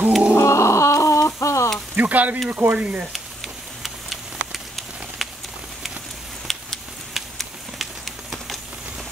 cool. Oh. You gotta be recording this.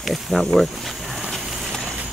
It's not working.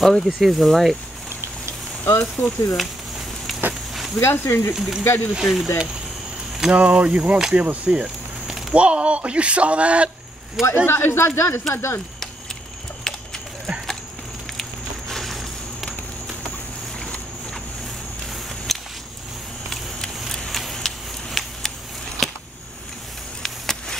All we can see is the light. Oh, that's cool too, though. We gotta, during, we gotta do this during the day. No, you won't be able to see it. Whoa, you saw that? What? It's not. It's not done. It's not done.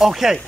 Okay,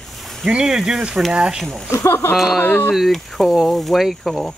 you need to do this for nationals. Oh, this is cool. Way cool.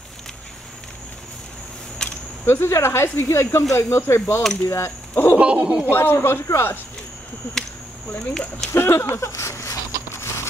But since you're out of high school, you can like come to like military ball and do that. Oh, oh, watch your watch your crotch. Flaming crotch.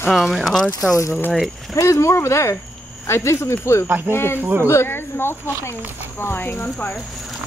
Oh man, all I saw was a light. Hey, there's more over there. I think something flew. I think it And flew. Look. there's multiple things flying. on fire.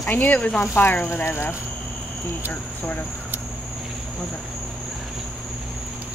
I knew it was on fire over there though. The- Or sort of. Was it?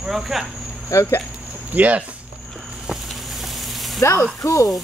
We're okay. Okay, Yes. that was cool.